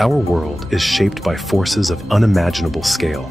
Our world is shaped by forces of unimaginable scale.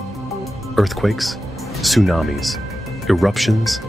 Earthquakes, tsunamis, eruptions,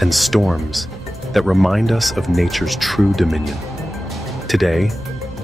and storms that remind us of nature's true dominion. Today,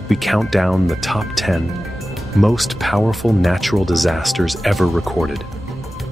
we count down the top 10 most powerful natural disasters ever recorded.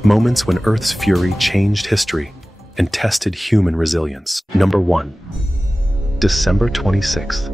Moments when Earth's fury changed history and tested human resilience. Number 1. December 26,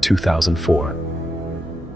2004.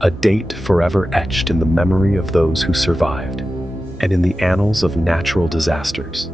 A date forever etched in the memory of those who survived and in the annals of natural disasters.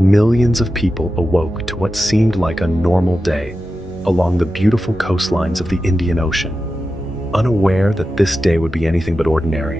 Millions of people awoke to what seemed like a normal day along the beautiful coastlines of the Indian Ocean, unaware that this day would be anything but ordinary.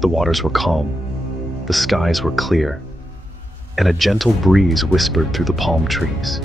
The waters were calm, the skies were clear, and a gentle breeze whispered through the palm trees,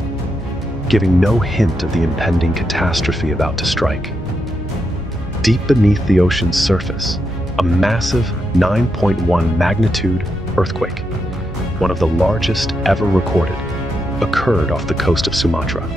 giving no hint of the impending catastrophe about to strike. Deep beneath the ocean's surface, a massive 9.1 magnitude earthquake, one of the largest ever recorded, occurred off the coast of Sumatra.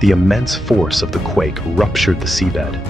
The immense force of the quake ruptured the seabed,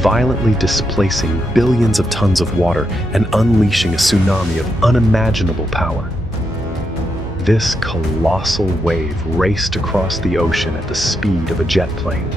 violently displacing billions of tons of water and unleashing a tsunami of unimaginable power. This colossal wave raced across the ocean at the speed of a jet plane,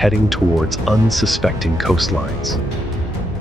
heading towards unsuspecting coastlines.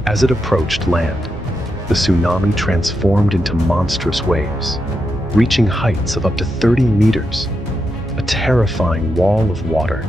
As it approached land, the tsunami transformed into monstrous waves, reaching heights of up to 30 meters, a terrifying wall of water.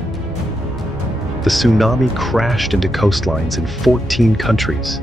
The tsunami crashed into coastlines in 14 countries,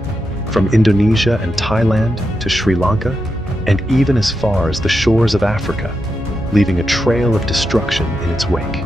from Indonesia and Thailand to Sri Lanka and even as far as the shores of Africa, leaving a trail of destruction in its wake.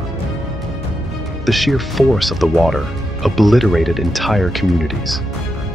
The sheer force of the water obliterated entire communities,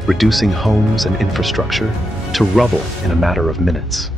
reducing homes and infrastructure to rubble in a matter of minutes.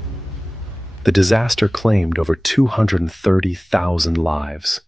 The disaster claimed over 230,000 lives,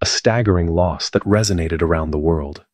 a staggering loss that resonated around the world.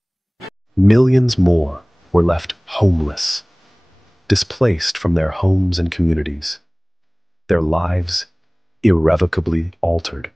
Millions more were left homeless, displaced from their homes and communities, their lives irrevocably altered.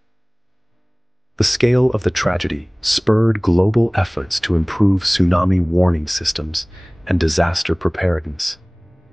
The scale of the tragedy spurred global efforts to improve tsunami warning systems and disaster preparedness,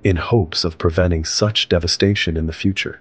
in hopes of preventing such devastation in the future.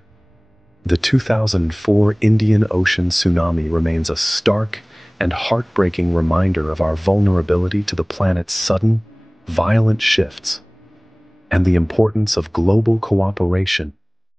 The 2004 Indian Ocean tsunami remains a stark and heartbreaking reminder of our vulnerability to the planet's sudden, violent shifts and the importance of global cooperation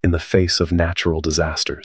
in the face of natural disasters.